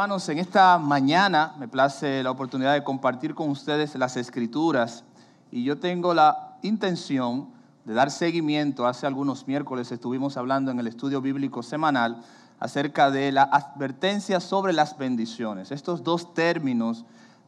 hermanos, en esta mañana me place la oportunidad de compartir con ustedes las escrituras y yo tengo la intención de dar seguimiento. Hace algunos miércoles estuvimos hablando en el estudio bíblico semanal acerca de la advertencia sobre las bendiciones. Estos dos términos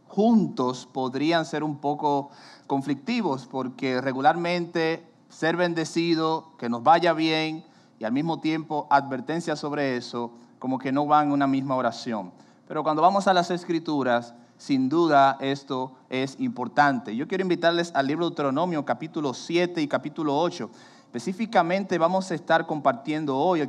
juntos podrían ser un poco conflictivos porque regularmente ser bendecido, que nos vaya bien y al mismo tiempo advertencia sobre eso como que no van en una misma oración. Pero cuando vamos a las escrituras, sin duda esto es importante. Yo quiero invitarles al libro de Deuteronomio capítulo 7 y capítulo 8. Específicamente vamos a estar compartiendo hoy el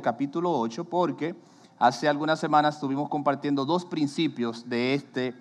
capítulo 8 porque hace algunas semanas estuvimos compartiendo dos principios de este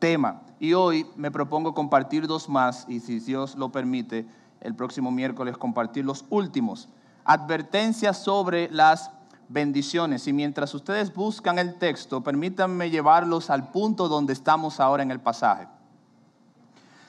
tema. Y hoy me propongo compartir dos más y si Dios lo permite, el próximo miércoles compartir los últimos. Advertencias sobre las bendiciones. Y mientras ustedes buscan el texto, permítanme llevarlos al punto donde estamos ahora en el pasaje.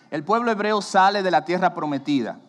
El pueblo hebreo sale de la tierra prometida.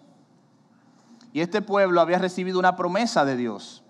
Y este pueblo había recibido una promesa de Dios,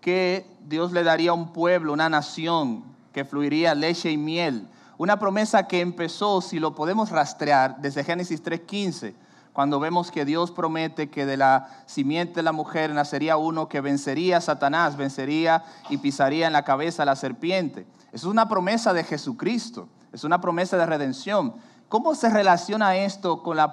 que Dios le daría un pueblo, una nación, que fluiría leche y miel. Una promesa que empezó, si lo podemos rastrear, desde Génesis 3.15 cuando vemos que Dios promete que de la simiente de la mujer nacería uno que vencería a Satanás, vencería y pisaría en la cabeza a la serpiente. Es una promesa de Jesucristo, es una promesa de redención. ¿Cómo se relaciona esto con la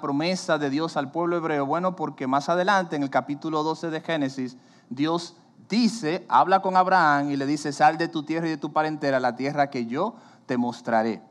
promesa de Dios al pueblo hebreo? Bueno, porque más adelante en el capítulo 12 de Génesis, Dios dice, habla con Abraham y le dice, sal de tu tierra y de tu parentela, la tierra que yo te mostraré.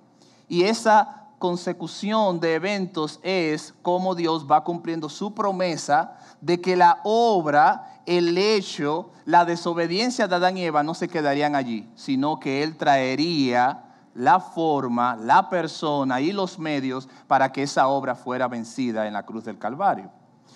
Y esa consecución de eventos es cómo Dios va cumpliendo su promesa de que la obra, el hecho, la desobediencia de Adán y Eva no se quedarían allí, sino que Él traería la forma, la persona y los medios para que esa obra fuera vencida en la cruz del Calvario.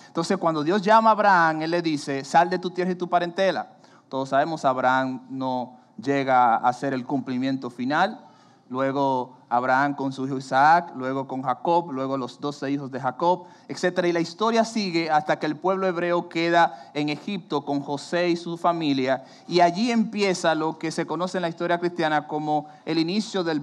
Entonces cuando Dios llama a Abraham, Él le dice, sal de tu tierra y tu parentela. Todos sabemos, Abraham no llega a hacer el cumplimiento final, luego Abraham con su hijo Isaac, luego con Jacob, luego los doce hijos de Jacob, etc. Y la historia sigue hasta que el pueblo hebreo queda en Egipto con José y su familia. Y allí empieza lo que se conoce en la historia cristiana como el inicio del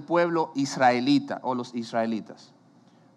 pueblo israelita o los israelitas.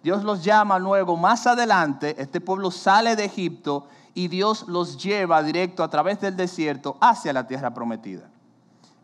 Dios los llama luego más adelante, este pueblo sale de Egipto y Dios los lleva directo a través del desierto hacia la tierra prometida.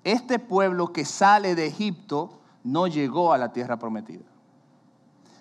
Este pueblo que sale de Egipto, no llegó a la tierra prometida,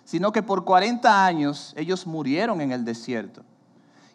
sino que por 40 años ellos murieron en el desierto.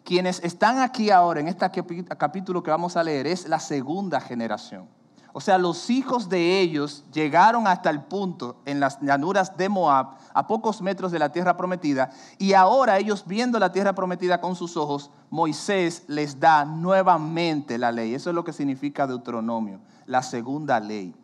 Quienes están aquí ahora en este capítulo que vamos a leer es la segunda generación. O sea, los hijos de ellos llegaron hasta el punto en las llanuras de Moab, a pocos metros de la tierra prometida, y ahora ellos viendo la tierra prometida con sus ojos, Moisés les da nuevamente la ley. Eso es lo que significa Deuteronomio, la segunda ley.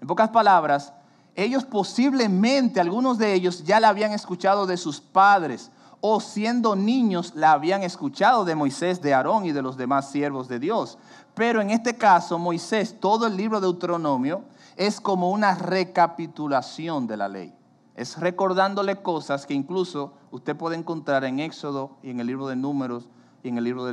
En pocas palabras, ellos posiblemente, algunos de ellos ya la habían escuchado de sus padres o siendo niños la habían escuchado de Moisés, de Aarón y de los demás siervos de Dios. Pero en este caso, Moisés, todo el libro de Deuteronomio es como una recapitulación de la ley. Es recordándole cosas que incluso usted puede encontrar en Éxodo y en el libro de Números y en el libro de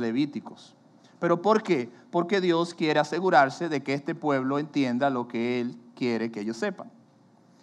Levíticos. ¿Pero por qué? Porque Dios quiere asegurarse de que este pueblo entienda lo que Él quiere que ellos sepan.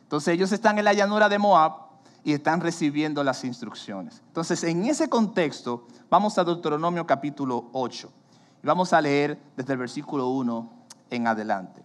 Entonces ellos están en la llanura de Moab y están recibiendo las instrucciones. Entonces en ese contexto vamos a Deuteronomio capítulo 8 y vamos a leer desde el versículo 1 en adelante.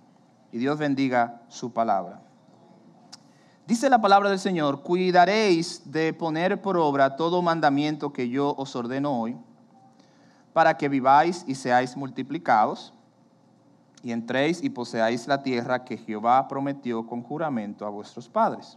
Y Dios bendiga su palabra. Dice la palabra del Señor, cuidaréis de poner por obra todo mandamiento que yo os ordeno hoy, para que viváis y seáis multiplicados y entréis y poseáis la tierra que Jehová prometió con juramento a vuestros padres.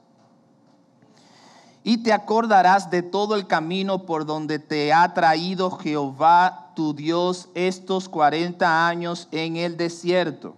Y te acordarás de todo el camino por donde te ha traído Jehová tu Dios estos 40 años en el desierto.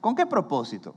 ¿Con qué propósito?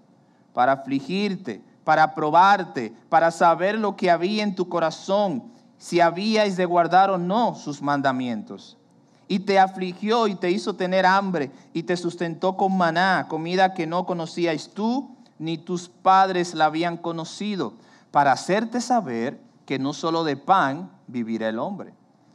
Para afligirte, para probarte, para saber lo que había en tu corazón, si habíais de guardar o no sus mandamientos y te afligió y te hizo tener hambre y te sustentó con maná, comida que no conocíais tú ni tus padres la habían conocido, para hacerte saber que no solo de pan vivirá el hombre,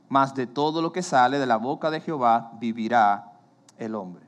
mas de todo lo que sale de la boca de Jehová vivirá el hombre.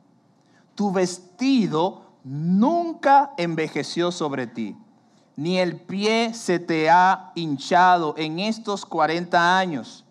Tu vestido nunca envejeció sobre ti, ni el pie se te ha hinchado en estos 40 años.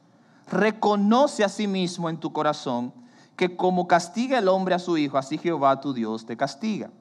Reconoce a sí mismo en tu corazón que como castiga el hombre a su hijo, así Jehová tu Dios te castiga.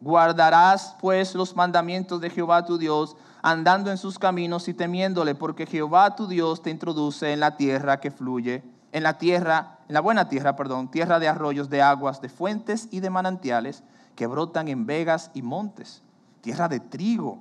Guardarás pues los mandamientos de Jehová tu Dios, andando en sus caminos y temiéndole, porque Jehová tu Dios te introduce en la tierra que fluye, en la tierra, en la buena tierra, perdón, tierra de arroyos, de aguas, de fuentes y de manantiales que brotan en vegas y montes, tierra de trigo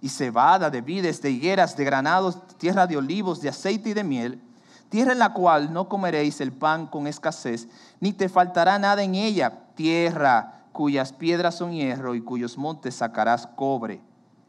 y cebada, de vides, de higueras, de granados, tierra de olivos, de aceite y de miel, tierra en la cual no comeréis el pan con escasez, ni te faltará nada en ella, tierra cuyas piedras son hierro y cuyos montes sacarás cobre.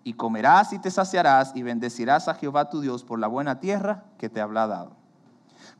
Y comerás y te saciarás y bendecirás a Jehová tu Dios por la buena tierra que te habrá dado.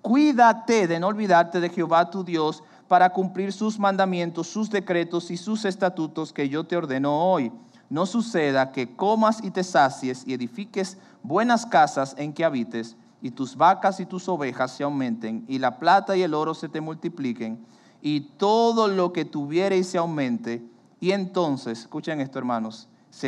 Cuídate de no olvidarte de Jehová tu Dios para cumplir sus mandamientos, sus decretos y sus estatutos que yo te ordeno hoy. No suceda que comas y te sacies y edifiques buenas casas en que habites, y tus vacas y tus ovejas se aumenten, y la plata y el oro se te multipliquen, y todo lo que y se aumente, y entonces, escuchen esto hermanos, se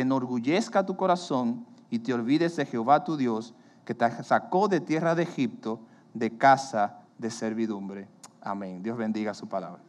enorgullezca tu corazón y te olvides de Jehová tu Dios, que te sacó de tierra de Egipto, de casa de servidumbre. Amén. Dios bendiga su palabra.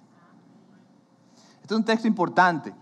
Este es un texto importante,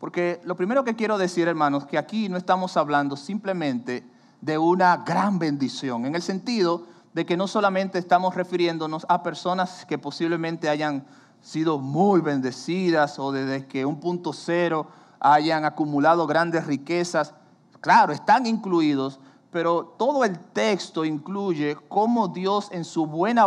porque lo primero que quiero decir, hermanos, que aquí no estamos hablando simplemente de una gran bendición, en el sentido de que no solamente estamos refiriéndonos a personas que posiblemente hayan sido muy bendecidas o desde que un punto cero hayan acumulado grandes riquezas. Claro, están incluidos, pero todo el texto incluye cómo Dios en su buena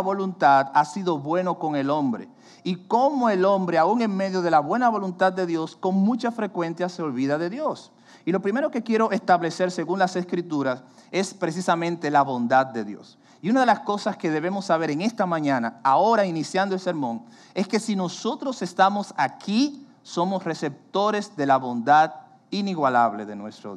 voluntad ha sido bueno con el hombre y cómo el hombre, aún en medio de la buena voluntad de Dios, con mucha frecuencia se olvida de Dios. Y lo primero que quiero establecer según las escrituras es precisamente la bondad de Dios. Y una de las cosas que debemos saber en esta mañana, ahora iniciando el sermón, es que si nosotros estamos aquí, somos receptores de la bondad inigualable de nuestro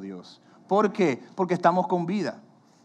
Dios. ¿Por qué? Porque estamos con vida.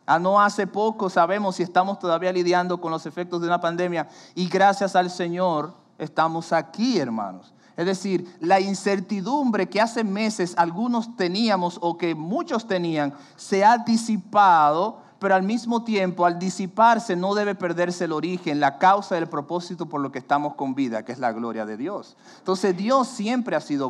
A ah, no hace poco sabemos si estamos todavía lidiando con los efectos de una pandemia y gracias al Señor estamos aquí, hermanos. Es decir, la incertidumbre que hace meses algunos teníamos o que muchos tenían se ha disipado pero al mismo tiempo, al disiparse, no debe perderse el origen, la causa del propósito por lo que estamos con vida, que es la gloria de Dios. Entonces, Dios siempre ha sido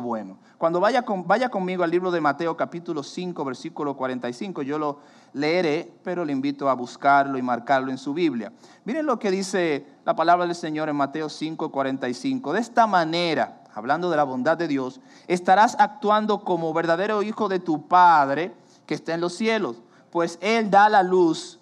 bueno. Cuando vaya, vaya conmigo al libro de Mateo capítulo 5, versículo 45, yo lo leeré, pero le invito a buscarlo y marcarlo en su Biblia. Miren lo que dice la palabra del Señor en Mateo 5, 45. De esta manera, hablando de la bondad de Dios, estarás actuando como verdadero hijo de tu Padre que está en los cielos. Pues Él da la luz,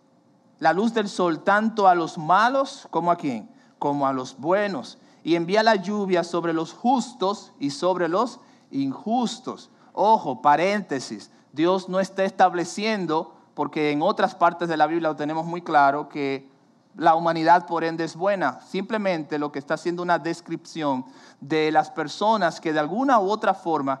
la luz del sol, tanto a los malos como a quién, como a los buenos, y envía la lluvia sobre los justos y sobre los injustos. Ojo, paréntesis, Dios no está estableciendo, porque en otras partes de la Biblia lo tenemos muy claro, que la humanidad por ende es buena. Simplemente lo que está haciendo una descripción de las personas que de alguna u otra forma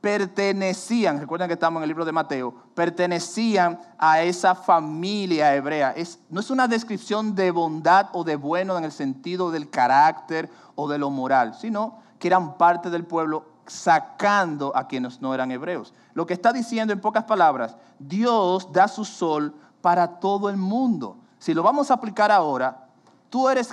pertenecían, recuerden que estamos en el libro de Mateo, pertenecían a esa familia hebrea. No es una descripción de bondad o de bueno en el sentido del carácter o de lo moral, sino que eran parte del pueblo sacando a quienes no eran hebreos. Lo que está diciendo en pocas palabras, Dios da su sol para todo el mundo. Si lo vamos a aplicar ahora, tú eres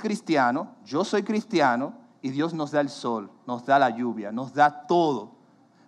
cristiano, yo soy cristiano, y Dios nos da el sol, nos da la lluvia, nos da todo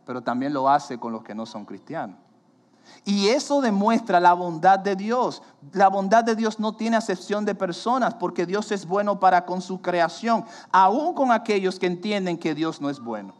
pero también lo hace con los que no son cristianos. Y eso demuestra la bondad de Dios. La bondad de Dios no tiene acepción de personas porque Dios es bueno para con su creación, aún con aquellos que entienden que Dios no es bueno.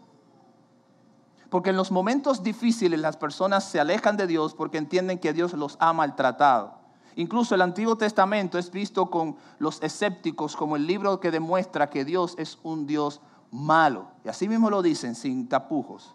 Porque en los momentos difíciles las personas se alejan de Dios porque entienden que Dios los ha maltratado. Incluso el Antiguo Testamento es visto con los escépticos como el libro que demuestra que Dios es un Dios malo. Y así mismo lo dicen sin tapujos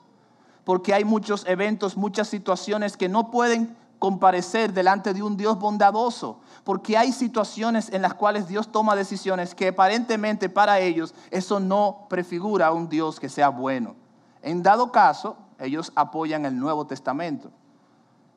porque hay muchos eventos, muchas situaciones que no pueden comparecer delante de un Dios bondadoso, porque hay situaciones en las cuales Dios toma decisiones que aparentemente para ellos eso no prefigura a un Dios que sea bueno. En dado caso, ellos apoyan el Nuevo Testamento,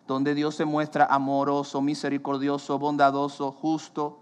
donde Dios se muestra amoroso, misericordioso, bondadoso, justo.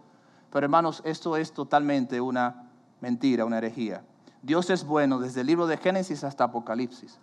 Pero hermanos, esto es totalmente una mentira, una herejía. Dios es bueno desde el libro de Génesis hasta Apocalipsis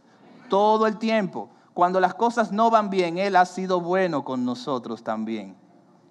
Todo el tiempo. Cuando las cosas no van bien, Él ha sido bueno con nosotros también.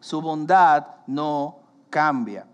Su bondad no cambia.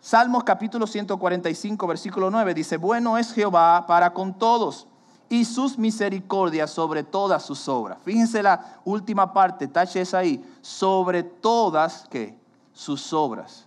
Salmos capítulo 145, versículo 9 dice, bueno es Jehová para con todos y sus misericordias sobre todas sus obras. Fíjense la última parte, tache esa ahí, sobre todas ¿qué? sus obras.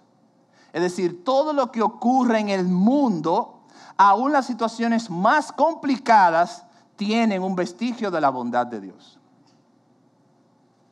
Es decir, todo lo que ocurre en el mundo, aún las situaciones más complicadas, tienen un vestigio de la bondad de Dios.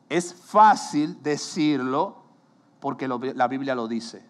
Es fácil decirlo porque la Biblia lo dice.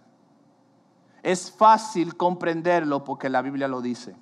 Es fácil comprenderlo porque la Biblia lo dice.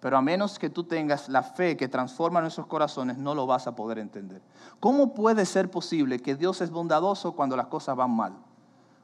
Pero a menos que tú tengas la fe que transforma nuestros corazones, no lo vas a poder entender. ¿Cómo puede ser posible que Dios es bondadoso cuando las cosas van mal?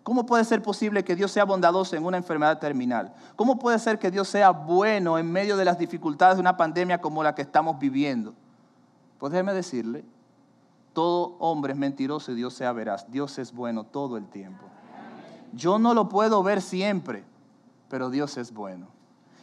¿Cómo puede ser posible que Dios sea bondadoso en una enfermedad terminal? ¿Cómo puede ser que Dios sea bueno en medio de las dificultades de una pandemia como la que estamos viviendo? Pues déjeme decirle, todo hombre es mentiroso y Dios sea veraz. Dios es bueno todo el tiempo. Yo no lo puedo ver siempre, pero Dios es bueno.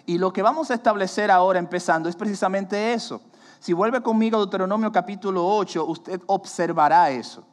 Y lo que vamos a establecer ahora empezando es precisamente eso. Si vuelve conmigo a Deuteronomio capítulo 8, usted observará eso.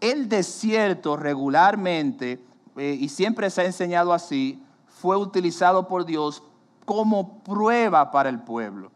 El desierto regularmente, eh, y siempre se ha enseñado así, fue utilizado por Dios como prueba para el pueblo.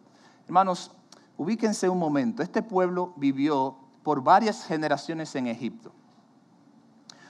Hermanos, ubíquense un momento. Este pueblo vivió por varias generaciones en Egipto.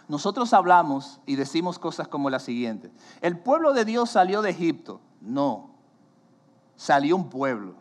Nosotros hablamos y decimos cosas como la siguiente. El pueblo de Dios salió de Egipto. No, salió un pueblo.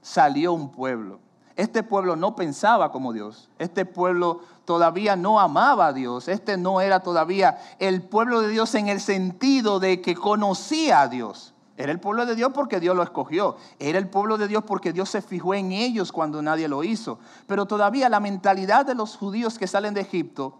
Salió un pueblo. Este pueblo no pensaba como Dios. Este pueblo todavía no amaba a Dios. Este no era todavía el pueblo de Dios en el sentido de que conocía a Dios. Era el pueblo de Dios porque Dios lo escogió. Era el pueblo de Dios porque Dios se fijó en ellos cuando nadie lo hizo. Pero todavía la mentalidad de los judíos que salen de Egipto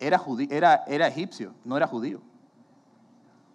era, era, era egipcio, no era judío.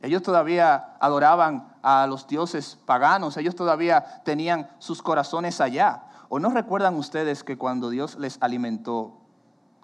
Ellos todavía adoraban a los dioses paganos, ellos todavía tenían sus corazones allá. ¿O no recuerdan ustedes que cuando Dios les alimentó,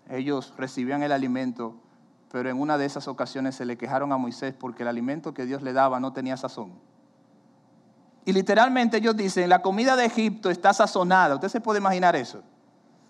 ellos recibían el alimento pero en una de esas ocasiones se le quejaron a Moisés porque el alimento que Dios le daba no tenía sazón. Y literalmente ellos dicen, la comida de Egipto está sazonada. Usted se puede imaginar eso.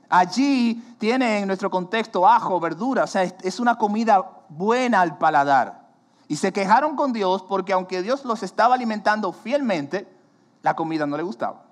Allí tiene en nuestro contexto ajo, verdura, o sea, es una comida buena al paladar. Y se quejaron con Dios porque aunque Dios los estaba alimentando fielmente, la comida no le gustaba.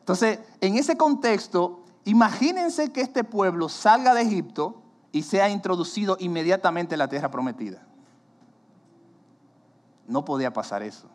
Entonces, en ese contexto, imagínense que este pueblo salga de Egipto y sea introducido inmediatamente en la tierra prometida. No podía pasar eso.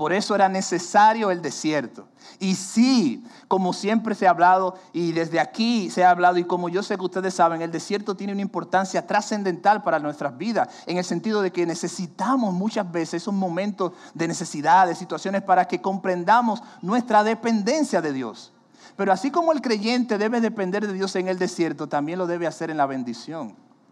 Por eso era necesario el desierto. Y sí, como siempre se ha hablado, y desde aquí se ha hablado, y como yo sé que ustedes saben, el desierto tiene una importancia trascendental para nuestras vidas, en el sentido de que necesitamos muchas veces esos momentos de necesidad, de situaciones, para que comprendamos nuestra dependencia de Dios. Pero así como el creyente debe depender de Dios en el desierto, también lo debe hacer en la bendición.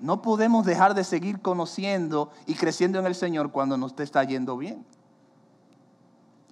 No podemos dejar de seguir conociendo y creciendo en el Señor cuando nos está yendo bien.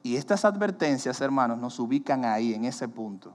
Y estas advertencias, hermanos, nos ubican ahí, en ese punto.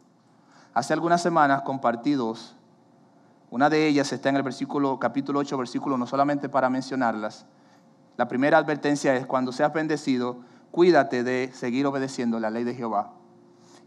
Hace algunas semanas compartí dos. Una de ellas está en el versículo, capítulo 8, versículo, no solamente para mencionarlas. La primera advertencia es, cuando seas bendecido, cuídate de seguir obedeciendo la ley de Jehová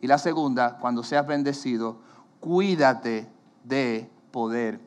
y la segunda, cuando seas bendecido, cuídate de poder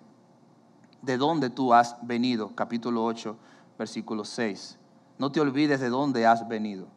de dónde tú has venido. Capítulo 8, versículo 6. No te olvides de dónde has venido.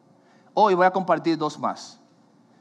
Hoy voy a compartir dos más.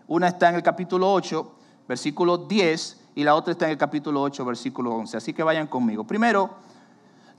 Una está en el capítulo 8, versículo 10, y la otra está en el capítulo 8, versículo 11. Así que vayan conmigo. Primero,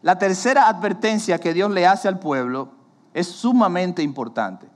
la tercera advertencia que Dios le hace al pueblo es sumamente importante.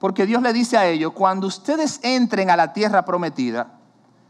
Porque Dios le dice a ellos, cuando ustedes entren a la tierra prometida,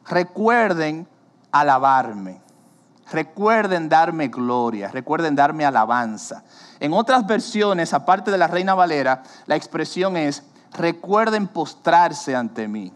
recuerden alabarme, recuerden darme gloria, recuerden darme alabanza. En otras versiones, aparte de la Reina Valera, la expresión es, recuerden postrarse ante mí.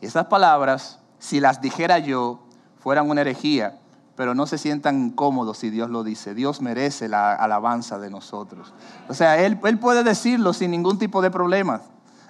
Esas palabras, si las dijera yo, fueran una herejía, pero no se sientan cómodos si Dios lo dice. Dios merece la alabanza de nosotros. O sea, Él, él puede decirlo sin ningún tipo de problemas.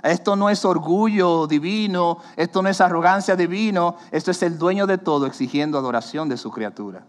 Esto no es orgullo divino, esto no es arrogancia divino, esto es el dueño de todo exigiendo adoración de su criatura.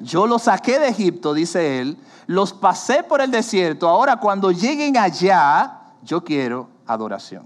Yo los saqué de Egipto, dice él, los pasé por el desierto, ahora cuando lleguen allá, yo quiero adoración.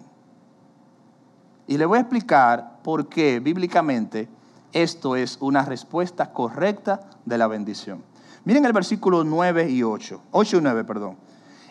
Y le voy a explicar por qué bíblicamente esto es una respuesta correcta de la bendición. Miren el versículo 9 y 8, 8 y 9, perdón.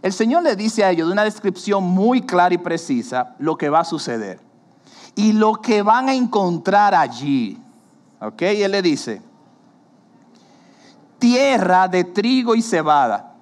El Señor le dice a ellos de una descripción muy clara y precisa lo que va a suceder y lo que van a encontrar allí. ¿Ok? Y Él le dice, tierra de trigo y cebada,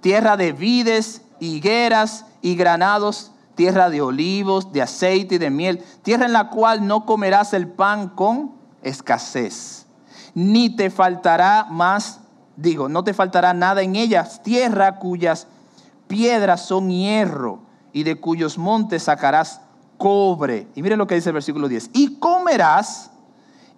tierra de vides, higueras y granados, tierra de olivos, de aceite y de miel, tierra en la cual no comerás el pan con escasez, ni te faltará más, digo, no te faltará nada en ellas, tierra cuyas piedras son hierro y de cuyos montes sacarás cobre. Y mire lo que dice el versículo 10, y comerás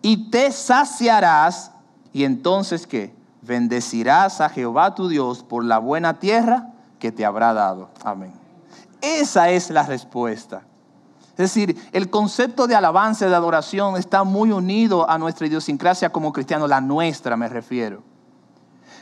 y te saciarás, y entonces ¿qué? Bendecirás a Jehová tu Dios por la buena tierra que te habrá dado. Amén. Esa es la respuesta. Es decir, el concepto de alabanza y de adoración está muy unido a nuestra idiosincrasia como cristianos, la nuestra me refiero.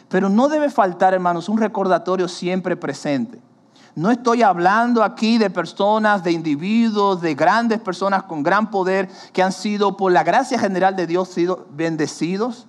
Pero no debe faltar, hermanos, un recordatorio siempre presente. No estoy hablando aquí de personas, de individuos, de grandes personas con gran poder que han sido, por la gracia general de Dios, sido bendecidos.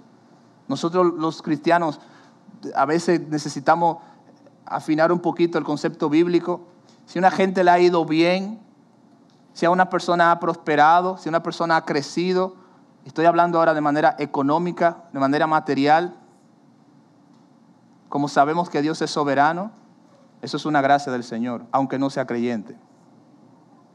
Nosotros los cristianos a veces necesitamos afinar un poquito el concepto bíblico. Si una gente le ha ido bien, si a una persona ha prosperado, si una persona ha crecido, estoy hablando ahora de manera económica, de manera material, como sabemos que Dios es soberano, eso es una gracia del Señor, aunque no sea creyente.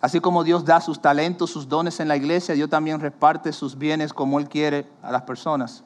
Así como Dios da sus talentos, sus dones en la iglesia, Dios también reparte sus bienes como Él quiere a las personas.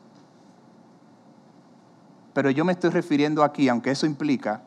Pero yo me estoy refiriendo aquí, aunque eso implica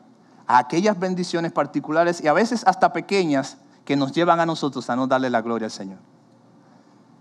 aquellas bendiciones particulares y a veces hasta pequeñas que nos llevan a nosotros a no darle la gloria al Señor.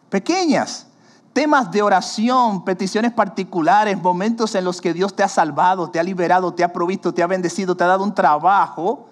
Pequeñas, temas de oración, peticiones particulares, momentos en los que Dios te ha salvado, te ha liberado, te ha provisto, te ha bendecido, te ha dado un trabajo.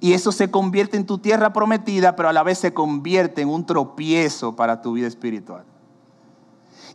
Y eso se convierte en tu tierra prometida, pero a la vez se convierte en un tropiezo para tu vida espiritual.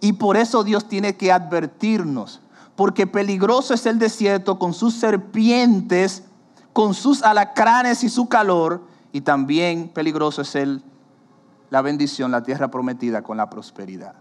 Y por eso Dios tiene que advertirnos, porque peligroso es el desierto con sus serpientes con sus alacranes y su calor, y también peligroso es el, la bendición, la tierra prometida con la prosperidad.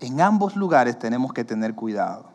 En ambos lugares tenemos que tener cuidado,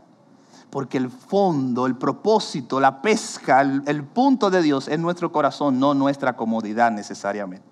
porque el fondo, el propósito, la pesca, el, el punto de Dios es nuestro corazón, no nuestra comodidad necesariamente.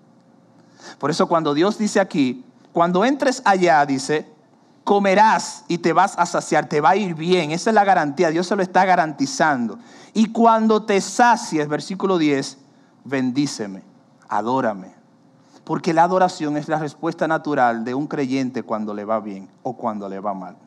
Por eso cuando Dios dice aquí, cuando entres allá, dice, comerás y te vas a saciar, te va a ir bien. Esa es la garantía, Dios se lo está garantizando. Y cuando te sacies, versículo 10, bendíceme, adórame. Porque la adoración es la respuesta natural de un creyente cuando le va bien o cuando le va mal.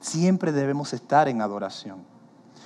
Siempre debemos estar en adoración.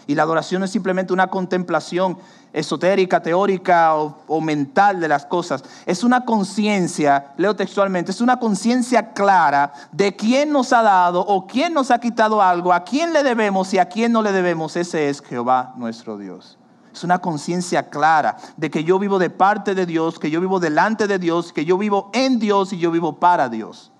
Y la adoración no es simplemente una contemplación esotérica, teórica o, mental de las cosas. Es una conciencia, leo textualmente, es una conciencia clara de quién nos ha dado o quién nos ha quitado algo, a quién le debemos y a quién no le debemos. Ese es Jehová nuestro Dios. Es una conciencia clara de que yo vivo de parte de Dios, que yo vivo delante de Dios, que yo vivo en Dios y yo vivo para Dios.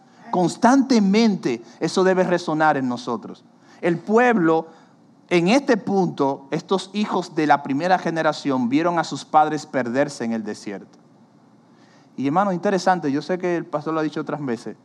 Constantemente eso debe resonar en nosotros. El pueblo en este punto, estos hijos de la primera generación vieron a sus padres perderse en el desierto. Y hermano, interesante, yo sé que el pastor lo ha dicho otras veces,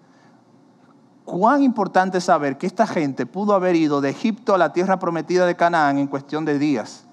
cuán importante saber que esta gente pudo haber ido de Egipto a la tierra prometida de Canaán en cuestión de días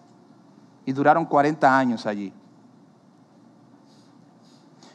y duraron 40 años allí.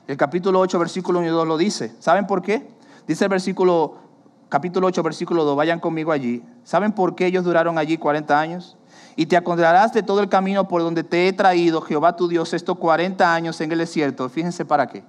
El capítulo 8, versículo 1 y 2 lo dice. ¿Saben por qué? Dice el versículo capítulo 8, versículo 2, vayan conmigo allí. ¿Saben por qué ellos duraron allí 40 años? Y te acordarás de todo el camino por donde te he traído, Jehová tu Dios, estos 40 años en el desierto. Fíjense para qué.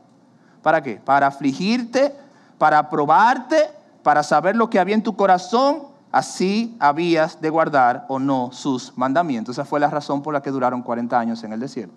¿Para qué? Para afligirte, para probarte, para saber lo que había en tu corazón. Así habías de guardar o no sus mandamientos. Esa fue la razón por la que duraron 40 años en el desierto.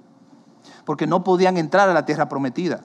Porque no podían entrar a la tierra prometida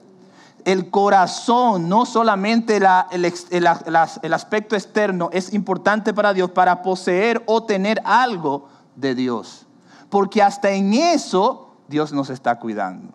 el corazón, no solamente el, aspecto externo, es importante para Dios para poseer o tener algo de Dios. Porque hasta en eso Dios nos está cuidando.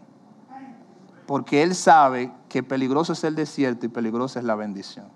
Porque Él sabe que peligroso es el desierto y peligrosa es la bendición.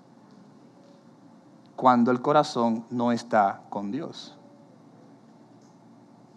Cuando el corazón no está con Dios.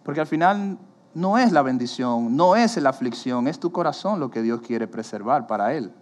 Porque al final no es la bendición, no es la aflicción, es tu corazón lo que Dios quiere preservar para Él.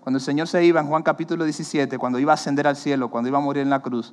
Cuando el Señor se iba en Juan capítulo 17, cuando iba a ascender al cielo, cuando iba a morir en la cruz,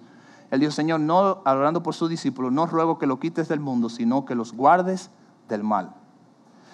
Él dijo, Señor, no, hablando por sus discípulos, no ruego que lo quites del mundo, sino que los guardes del mal.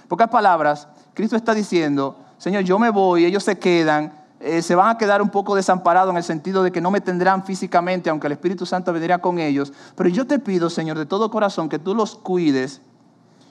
En pocas palabras, Cristo está diciendo, Señor, yo me voy, ellos se quedan, eh, se van a quedar un poco desamparados en el sentido de que no me tendrán físicamente, aunque el Espíritu Santo vendría con ellos. Pero yo te pido, Señor, de todo corazón, que tú los cuides,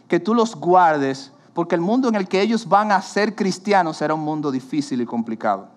que tú los guardes, porque el mundo en el que ellos van a ser cristianos será un mundo difícil y complicado.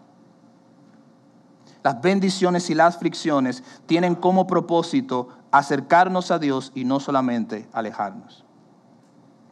Las bendiciones y las fricciones tienen como propósito acercarnos a Dios y no solamente alejarnos.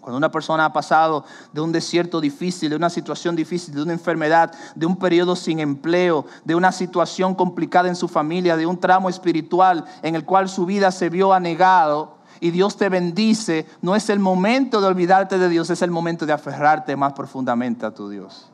Cuando una persona ha pasado de un desierto difícil, de una situación difícil, de una enfermedad, de un periodo sin empleo, de una situación complicada en su familia, de un tramo espiritual en el cual su vida se vio anegado y Dios te bendice, no es el momento de olvidarte de Dios, es el momento de aferrarte más profundamente a tu Dios.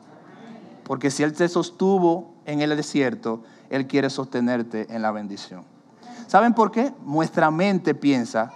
Porque si Él te sostuvo en el desierto, Él quiere sostenerte en la bendición. ¿Saben por qué? Nuestra mente piensa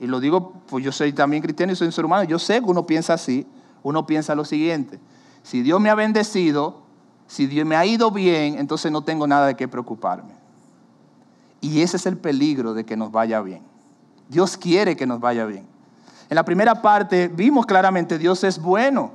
y lo digo, pues yo soy también cristiano y soy un ser humano, yo sé que uno piensa así, uno piensa lo siguiente, si Dios me ha bendecido, si Dios me ha ido bien, entonces no tengo nada de qué preocuparme. Y ese es el peligro de que nos vaya bien. Dios quiere que nos vaya bien. En la primera parte vimos claramente Dios es bueno.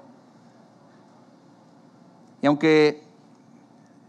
Y aunque,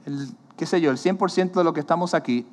el, qué sé yo, el 100% de lo que estamos aquí,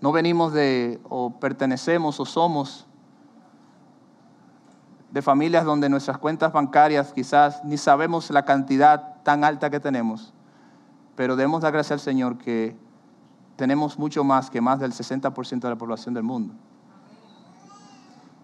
no venimos de o pertenecemos o somos de familias donde nuestras cuentas bancarias quizás ni sabemos la cantidad tan alta que tenemos, pero debemos dar gracias al Señor que tenemos mucho más que más del 60% de la población del mundo.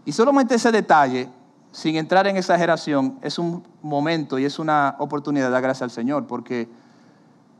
Y solamente ese detalle, sin entrar en exageración, es un momento y es una oportunidad de dar gracias al Señor, porque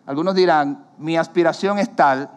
algunos dirán, mi aspiración es tal,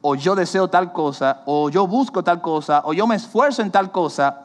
o yo deseo tal cosa, o yo busco tal cosa, o yo me esfuerzo en tal cosa,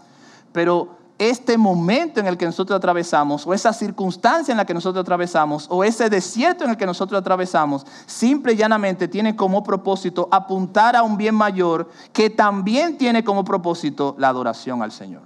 pero este momento en el que nosotros atravesamos, o esa circunstancia en la que nosotros atravesamos, o ese desierto en el que nosotros atravesamos, simple y llanamente tiene como propósito apuntar a un bien mayor que también tiene como propósito la adoración al Señor.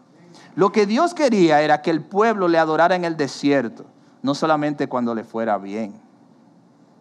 Lo que Dios quería era que el pueblo le adorara en el desierto, no solamente cuando le fuera bien.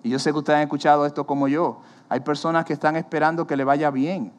Y yo sé que ustedes han escuchado esto como yo. Hay personas que están esperando que le vaya bien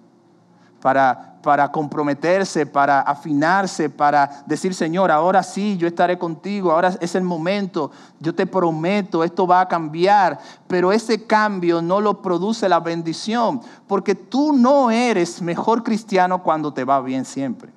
para, para comprometerse, para afinarse, para decir, Señor, ahora sí, yo estaré contigo, ahora es el momento, yo te prometo, esto va a cambiar, pero ese cambio no lo produce la bendición, porque tú no eres mejor cristiano cuando te va bien siempre,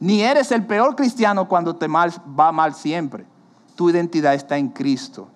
ni eres el peor cristiano cuando te mal, va mal siempre. Tu identidad está en Cristo.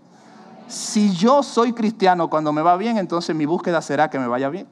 Si yo soy cristiano cuando me va bien, entonces mi búsqueda será que me vaya bien.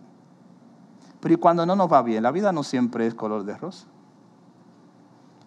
Pero ¿y cuando no nos va bien? La vida no siempre es color de rosa.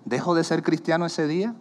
¿Dejo de ser cristiano ese día?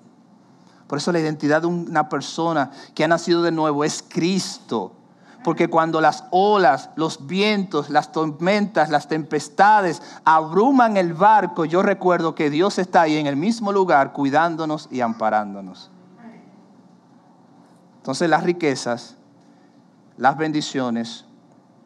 Por eso la identidad de una persona que ha nacido de nuevo es Cristo. Porque cuando las olas, los vientos, las tormentas, las tempestades abruman el barco, yo recuerdo que Dios está ahí en el mismo lugar cuidándonos y amparándonos. Entonces las riquezas, las bendiciones,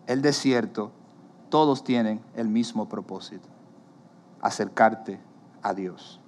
el desierto, todos tienen el mismo propósito, acercarte a Dios.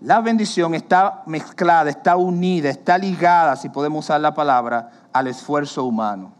La bendición está mezclada, está unida, está ligada, si podemos usar la palabra, al esfuerzo humano.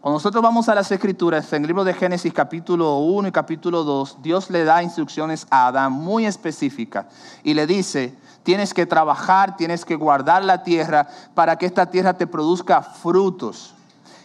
Cuando nosotros vamos a las escrituras, en el libro de Génesis capítulo 1 y capítulo 2, Dios le da instrucciones a Adán muy específicas y le dice, tienes que trabajar, tienes que guardar la tierra para que esta tierra te produzca frutos.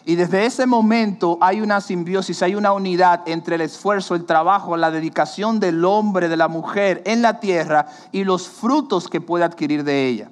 Y desde ese momento hay una simbiosis, hay una unidad entre el esfuerzo, el trabajo, la dedicación del hombre, de la mujer en la tierra y los frutos que puede adquirir de ella.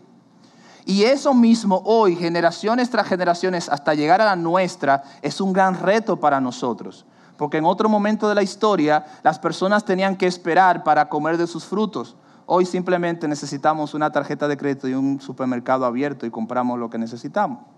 Y eso mismo hoy, generaciones tras generaciones, hasta llegar a la nuestra, es un gran reto para nosotros. Porque en otro momento de la historia, las personas tenían que esperar para comer de sus frutos. Hoy simplemente necesitamos una tarjeta de crédito y un supermercado abierto y compramos lo que necesitamos.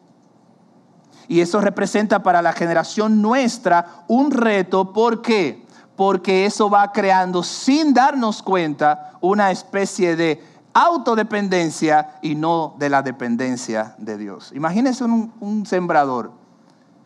Y eso representa para la generación nuestra un reto. ¿Por qué? Porque eso va creando sin darnos cuenta una especie de autodependencia y no de la dependencia de Dios. Imagínense un, un sembrador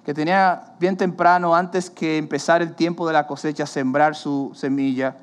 que tenía bien temprano, antes que empezar el tiempo de la cosecha, sembrar su semilla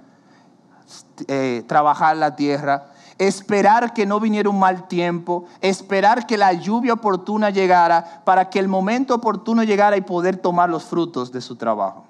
eh, trabajar la tierra, esperar que no viniera un mal tiempo, esperar que la lluvia oportuna llegara para que el momento oportuno llegara y poder tomar los frutos de su trabajo.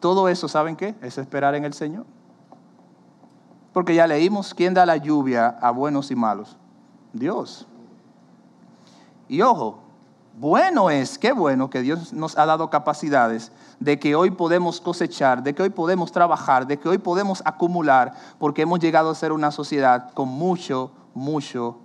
Todo eso, ¿saben qué? Es esperar en el Señor. Porque ya leímos, ¿quién da la lluvia a buenos y malos? Dios. Y ojo, bueno es, qué bueno que Dios nos ha dado capacidades de que hoy podemos cosechar, de que hoy podemos trabajar, de que hoy podemos acumular, porque hemos llegado a ser una sociedad con mucho, mucho,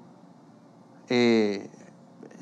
eh,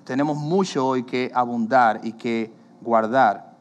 tenemos mucho hoy que abundar y que guardar.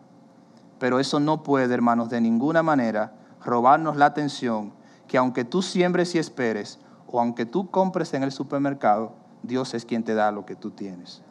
Pero eso no puede, hermanos, de ninguna manera robarnos la atención que aunque tú siembres y esperes, o aunque tú compres en el supermercado, Dios es quien te da lo que tú tienes.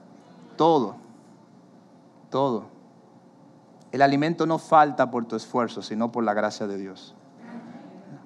Todo todo. El alimento no falta por tu esfuerzo, sino por la gracia de Dios.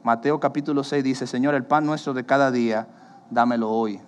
Mateo capítulo 6 dice, Señor, el pan nuestro de cada día, dámelo hoy.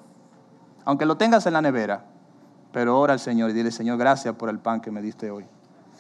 Aunque lo tengas en la nevera, pero ora al Señor y dile, Señor, gracias por el pan que me diste hoy.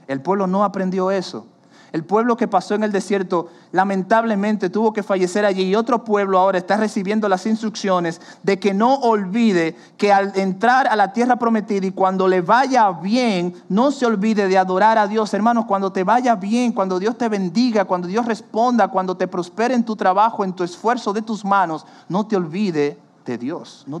El pueblo no aprendió eso. El pueblo que pasó en el desierto lamentablemente tuvo que fallecer allí y otro pueblo ahora está recibiendo las instrucciones de que no olvide que al entrar a la tierra prometida y cuando le vaya bien, no se olvide de adorar a Dios. Hermanos, cuando te vaya bien, cuando Dios te bendiga, cuando Dios responda, cuando te prospere en tu trabajo, en tu esfuerzo de tus manos, no te olvide de Dios, no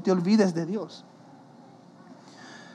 te olvides de Dios.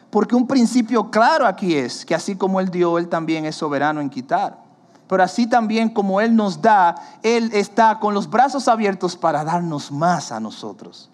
Porque un principio claro aquí es que así como Él dio, Él también es soberano en quitar pero así también como Él nos da, Él está con los brazos abiertos para darnos más a nosotros,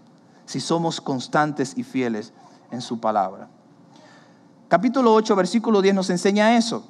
si somos constantes y fieles en su palabra. Capítulo 8, versículo 10 nos enseña eso.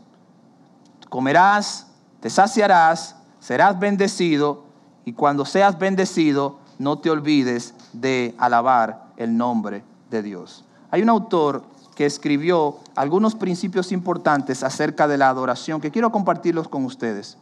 Comerás, te saciarás, serás bendecido, y cuando seas bendecido, no te olvides de alabar el nombre de Dios. Hay un autor que escribió algunos principios importantes acerca de la adoración que quiero compartirlos con ustedes.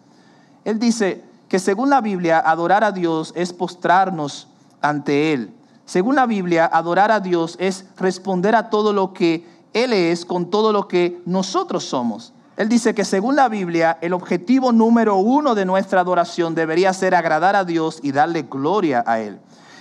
Él dice que según la Biblia, adorar a Dios es postrarnos ante Él. Según la Biblia, adorar a Dios es responder a todo lo que Él es con todo lo que nosotros somos. Él dice que según la Biblia, el objetivo número uno de nuestra adoración debería ser agradar a Dios y darle gloria a Él.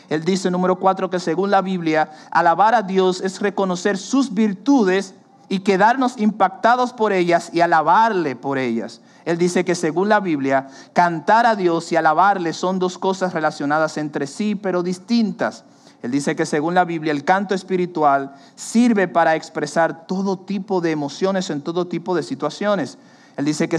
Él dice, número cuatro, que según la Biblia, alabar a Dios es reconocer sus virtudes y quedarnos impactados por ellas y alabarle por ellas. Él dice que según la Biblia, cantar a Dios y alabarle son dos cosas relacionadas entre sí, pero distintas. Él dice que según la Biblia, el canto espiritual sirve para expresar todo tipo de emociones en todo tipo de situaciones. Él dice que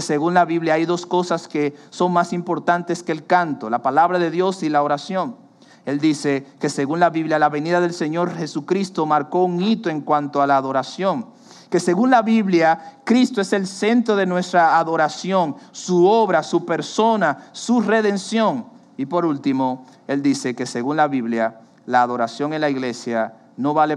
según la Biblia hay dos cosas que son más importantes que el canto, la palabra de Dios y la oración. Él dice que según la Biblia la venida del Señor Jesucristo marcó un hito en cuanto a la adoración. Que según la Biblia, Cristo es el centro de nuestra adoración, su obra, su persona, su redención. Y por último, Él dice que según la Biblia, la adoración en la iglesia no vale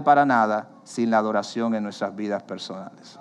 para nada sin la adoración en nuestras vidas personales.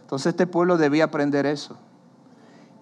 Entonces este pueblo debía aprender eso.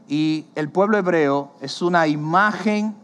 Y el pueblo hebreo es una imagen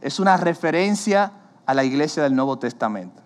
es una referencia a la iglesia del Nuevo Testamento.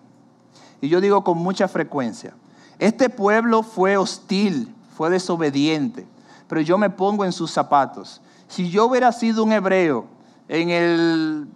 Y yo digo con mucha frecuencia, este pueblo fue hostil, fue desobediente, pero yo me pongo en sus zapatos. Si yo hubiera sido un hebreo en el,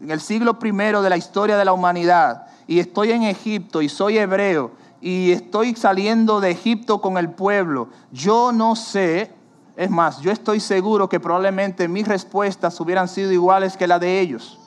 en el siglo primero de la historia de la humanidad y estoy en Egipto y soy hebreo y estoy saliendo de Egipto con el pueblo, yo no sé es más, yo estoy seguro que probablemente mis respuestas hubieran sido iguales que las de ellos.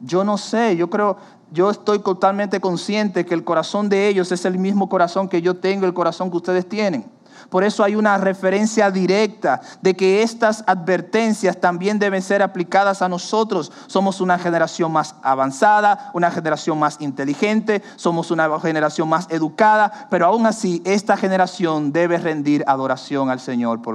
Yo no sé, yo creo, yo estoy totalmente consciente que el corazón de ellos es el mismo corazón que yo tengo, el corazón que ustedes tienen. Por eso hay una referencia directa de que estas advertencias también deben ser aplicadas a nosotros. Somos una generación más avanzada, una generación más inteligente, somos una generación más educada, pero aún así esta generación debe rendir adoración al Señor por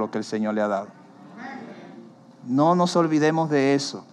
lo que el Señor le ha dado. No nos olvidemos de eso.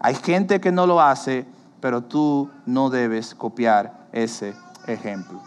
Hay gente que no lo hace, pero tú no debes copiar ese ejemplo.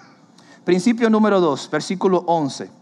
Principio número 2, versículo 11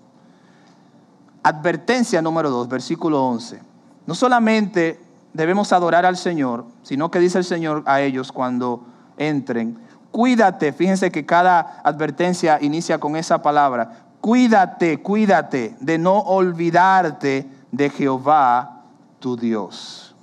advertencia número 2, versículo 11. No solamente debemos adorar al Señor, sino que dice el Señor a ellos cuando entren, cuídate, fíjense que cada advertencia inicia con esa palabra, cuídate, cuídate de no olvidarte de Jehová tu Dios.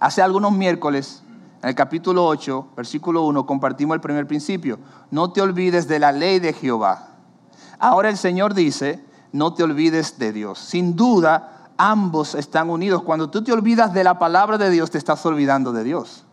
Hace algunos miércoles, en el capítulo 8, versículo 1, compartimos el primer principio. No te olvides de la ley de Jehová. Ahora el Señor dice, no te olvides de Dios. Sin duda, ambos están unidos. Cuando tú te olvidas de la palabra de Dios, te estás olvidando de Dios.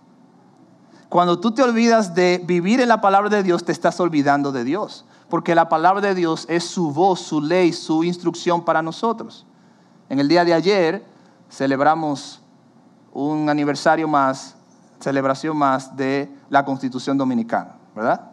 Cuando tú te olvidas de vivir en la palabra de Dios, te estás olvidando de Dios. Porque la palabra de Dios es su voz, su ley, su instrucción para nosotros. En el día de ayer celebramos un aniversario más, celebración más de la Constitución Dominicana, ¿verdad?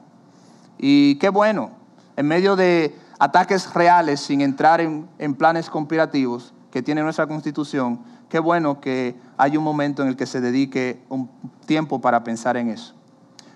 Y qué bueno, en medio de ataques reales, sin entrar en, planes conspirativos que tiene nuestra Constitución, qué bueno que hay un momento en el que se dedique un tiempo para pensar en eso.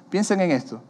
Piensen en esto.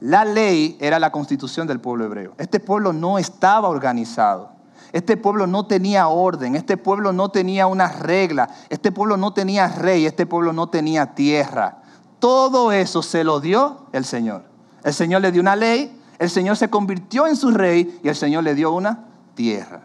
La ley era la constitución del pueblo hebreo. Este pueblo no estaba organizado. Este pueblo no tenía orden, este pueblo no tenía una regla, este pueblo no tenía rey, este pueblo no tenía tierra. Todo eso se lo dio el Señor. El Señor le dio una ley, el Señor se convirtió en su rey y el Señor le dio una tierra.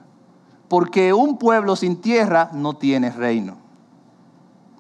Porque un pueblo sin tierra no tiene reino.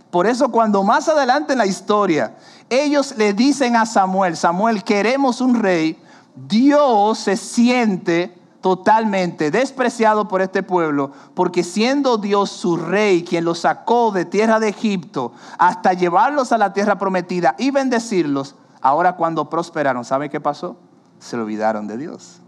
Por eso cuando más adelante en la historia ellos le dicen a Samuel, Samuel, queremos un rey, Dios se siente totalmente despreciado por este pueblo, porque siendo Dios su rey, quien los sacó de tierra de Egipto hasta llevarlos a la tierra prometida y bendecirlos, ahora cuando prosperaron, ¿sabe qué pasó? Se olvidaron de Dios.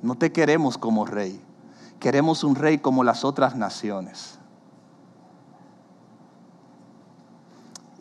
No te queremos como rey, queremos un rey como las otras naciones.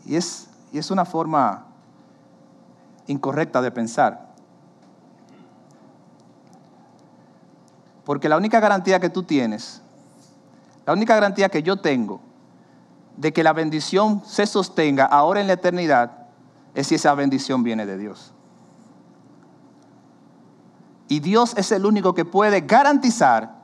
Y es, y es una forma incorrecta de pensar. Porque la única garantía que tú tienes, la única garantía que yo tengo de que la bendición se sostenga ahora en la eternidad es si esa bendición viene de Dios. Y Dios es el único que puede garantizar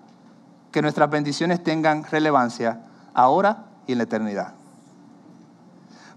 que nuestras bendiciones tengan relevancia ahora y en la eternidad.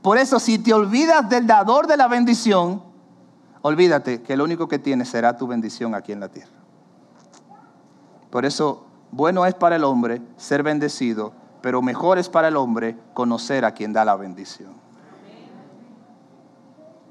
Por eso, si te olvidas del dador de la bendición, olvídate que lo único que tienes será tu bendición aquí en la tierra. Por eso, bueno es para el hombre ser bendecido, pero mejor es para el hombre conocer a quien da la bendición.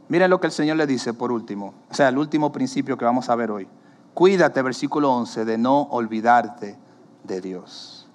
Miren lo que el Señor le dice por último, o sea, el último principio que vamos a ver hoy. Cuídate, versículo 11, de no olvidarte de Dios.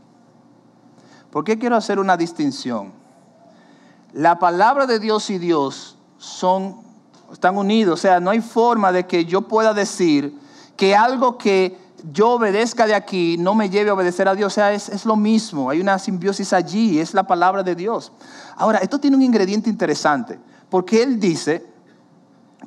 ¿Por qué quiero hacer una distinción? La palabra de Dios y Dios son, están unidos, o sea, no hay forma de que yo pueda decir que algo que yo obedezca de aquí no me lleve a obedecer a Dios. O sea, es, es, lo mismo. Hay una simbiosis allí. Es la palabra de Dios. Ahora, esto tiene un ingrediente interesante. Porque Él dice,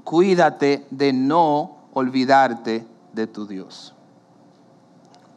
cuídate de no olvidarte de tu Dios.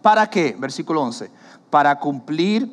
¿Para qué? Versículo 11. Para cumplir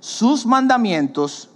sus mandamientos,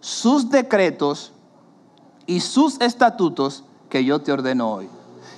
sus decretos y sus estatutos que yo te ordeno hoy.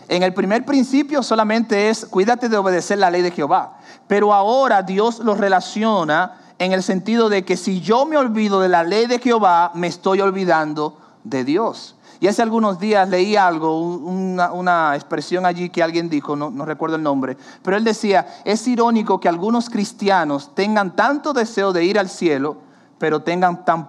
En el primer principio solamente es cuídate de obedecer la ley de Jehová. Pero ahora Dios lo relaciona en el sentido de que si yo me olvido de la ley de Jehová, me estoy olvidando de Dios. Y hace algunos días leí algo, una, expresión allí que alguien dijo, no, recuerdo el nombre, pero él decía, es irónico que algunos cristianos tengan tanto deseo de ir al cielo, pero tengan tan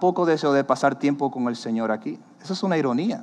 poco deseo de pasar tiempo con el Señor aquí. Eso es una ironía.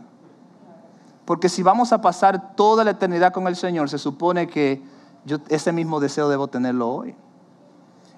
Porque si vamos a pasar toda la eternidad con el Señor, se supone que yo ese mismo deseo debo tenerlo hoy.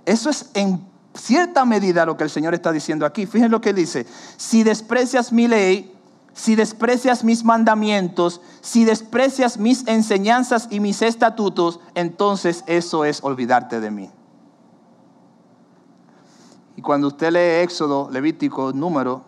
Eso es en cierta medida lo que el Señor está diciendo aquí. Fíjense lo que dice. Si desprecias mi ley, si desprecias mis mandamientos, si desprecias mis enseñanzas y mis estatutos, entonces eso es olvidarte de mí. Y cuando usted lee Éxodo, Levítico, Número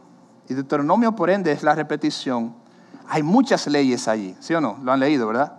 y Deuteronomio, por ende, es la repetición hay muchas leyes allí, ¿sí o no? Lo han leído, ¿verdad?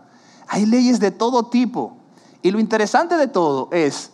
Hay leyes de todo tipo. Y lo interesante de todo es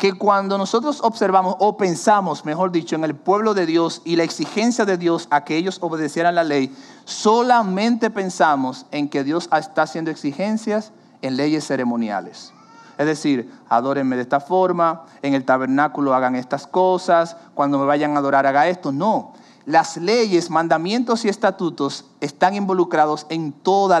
que cuando nosotros observamos o pensamos, mejor dicho, en el pueblo de Dios y la exigencia de Dios a que ellos obedecieran la ley, solamente pensamos en que Dios está haciendo exigencias en leyes ceremoniales. Es decir, adórenme de esta forma, en el tabernáculo hagan estas cosas, cuando me vayan a adorar haga esto. No, las leyes, mandamientos y estatutos están involucrados en toda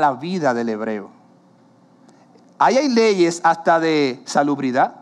la vida del hebreo. Ahí hay leyes hasta de salubridad.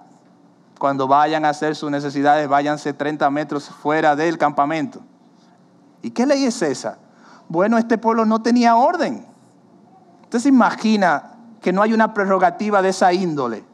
Cuando vayan a hacer sus necesidades, váyanse 30 metros fuera del campamento. ¿Y qué ley es esa? Bueno, este pueblo no tenía orden. Usted se imagina que no hay una prerrogativa de esa índole.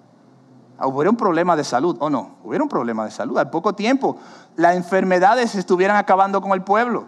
Ah, hubiera un problema de salud, ¿o no? Hubiera un problema de salud. Al poco tiempo, las enfermedades estuvieran acabando con el pueblo.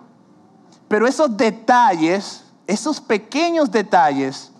Pero esos detalles, esos pequeños detalles,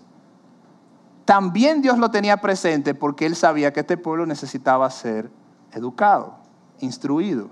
también Dios lo tenía presente porque Él sabía que este pueblo necesitaba ser educado, instruido.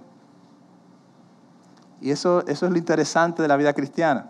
Y eso, eso es lo interesante de la vida cristiana.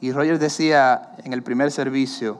Y Roger decía en el primer servicio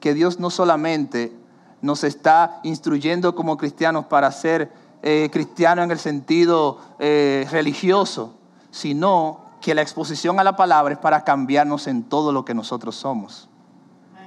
que Dios no solamente nos está instruyendo como cristianos para ser eh, cristianos en el sentido eh, religioso, sino que la exposición a la palabra es para cambiarnos en todo lo que nosotros somos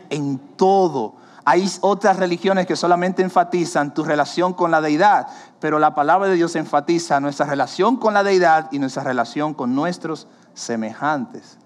en todo. Hay otras religiones que solamente enfatizan tu relación con la deidad, pero la palabra de Dios enfatiza nuestra relación con la deidad y nuestra relación con nuestros semejantes.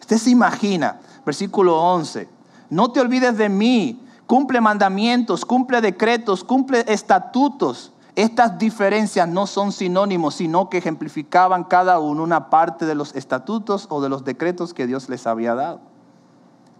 Usted se imagina, versículo 11, no te olvides de mí, cumple mandamientos, cumple decretos, cumple estatutos. Estas diferencias no son sinónimos, sino que ejemplificaban cada uno una parte de los estatutos o de los decretos que Dios les había dado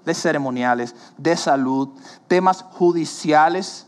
de ceremoniales, de salud, temas judiciales.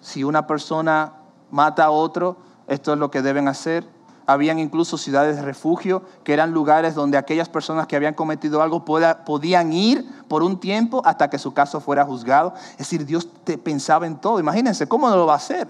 Si una persona mata a otro, esto es lo que deben hacer. Habían incluso ciudades de refugio, que eran lugares donde aquellas personas que habían cometido algo podían ir por un tiempo hasta que su caso fuera juzgado. Es decir, Dios te pensaba en todo. Imagínense, ¿cómo no lo va a hacer?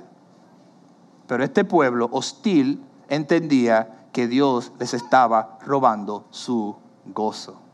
Pero este pueblo hostil entendía que Dios les estaba robando su gozo.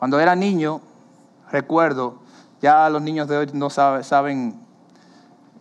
Cuando era niño, recuerdo, ya los niños de hoy no saben,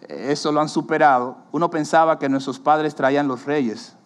eso lo han superado, uno pensaba que nuestros padres traían los reyes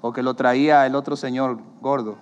o que lo traía el otro señor gordo.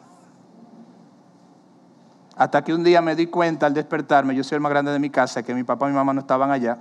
Hasta que un día me di cuenta al despertarme, yo soy el más grande de mi casa, que mi papá y mi mamá no estaban allá.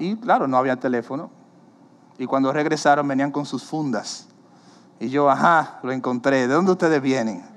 Y claro, no había teléfono. Y cuando regresaron venían con sus fundas. Y yo, ajá, lo encontré. ¿De dónde ustedes vienen?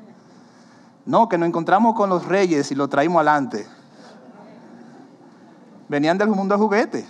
No, que nos encontramos con los reyes y lo traímos adelante. Venían del mundo de juguete.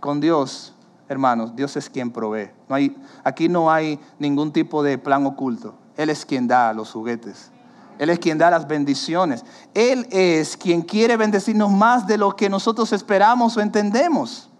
Con Dios, hermanos, Dios es quien provee. No hay, aquí no hay ningún tipo de plan oculto. Él es quien da los juguetes. Él es quien da las bendiciones. Él es quien quiere bendecirnos más de lo que nosotros esperamos o entendemos.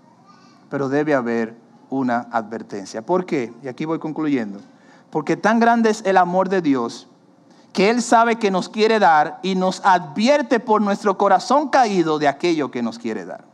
Pero debe haber una advertencia. ¿Por qué? Y aquí voy concluyendo. Porque tan grande es el amor de Dios que Él sabe que nos quiere dar y nos advierte por nuestro corazón caído de aquello que nos quiere dar.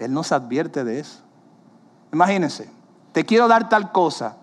Él nos advierte de eso. Imagínense, te quiero dar tal cosa.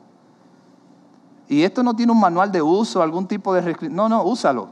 Y esto no tiene un manual de uso, algún tipo de... No, no, úsalo.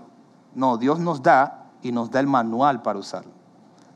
No, Dios nos da y nos da el manual para usarlo.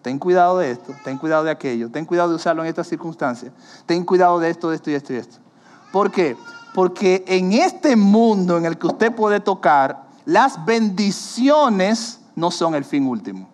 Ten cuidado de esto, ten cuidado de aquello, ten cuidado de usarlo en estas circunstancias, ten cuidado de esto, de esto y esto y esto. ¿Por qué? Porque en este mundo en el que usted puede tocar, las bendiciones no son el fin último.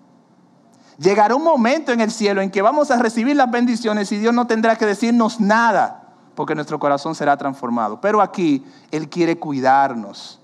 Llegará un momento en el cielo en que vamos a recibir las bendiciones y Dios no tendrá que decirnos nada, porque nuestro corazón será transformado. Pero aquí Él quiere cuidarnos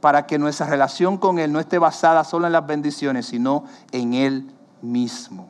para que nuestra relación con Él no esté basada solo en las bendiciones, sino en Él mismo.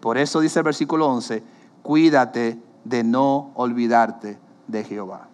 Por eso dice el versículo 11, cuídate de no olvidarte de Jehová.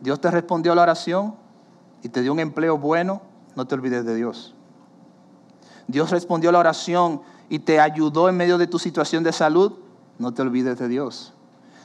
Dios te respondió a la oración y te dio un empleo bueno, no te olvides de Dios. Dios respondió a la oración y te ayudó en medio de tu situación de salud, no te olvides de Dios.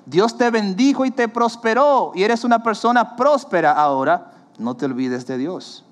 Dios te bendijo y te prosperó y eres una persona próspera ahora, no te olvides de Dios.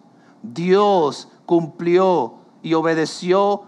Dios cumplió y obedeció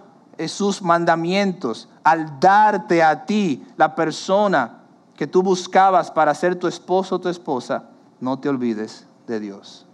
sus mandamientos al darte a ti la persona que tú buscabas para ser tu esposo o tu esposa, no te olvides de Dios.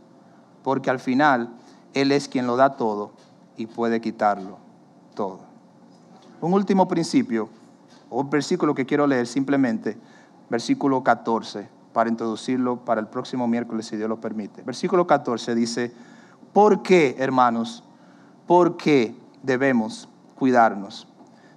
Porque al final Él es quien lo da todo y puede quitarlo todo. Un último principio, o versículo que quiero leer simplemente, versículo 14, para introducirlo para el próximo miércoles, si Dios lo permite. Versículo 14 dice, ¿por qué, hermanos? ¿Por qué debemos cuidarnos?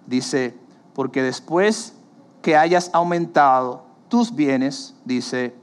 Dice, porque después que hayas aumentado tus bienes, dice,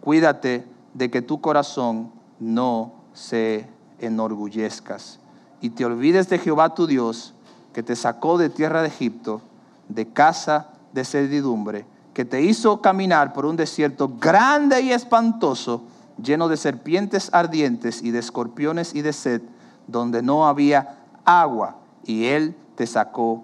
cuídate de que tu corazón no se enorgullezcas. Y te olvides de Jehová tu Dios, que te sacó de tierra de Egipto, de casa de servidumbre, que te hizo caminar por un desierto grande y espantoso, lleno de serpientes ardientes y de escorpiones y de sed, donde no había agua, y él te sacó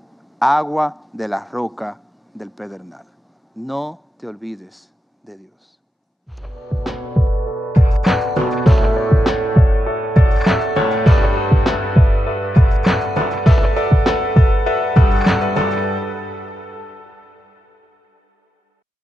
agua de la roca del pedernal. No te olvides de Dios.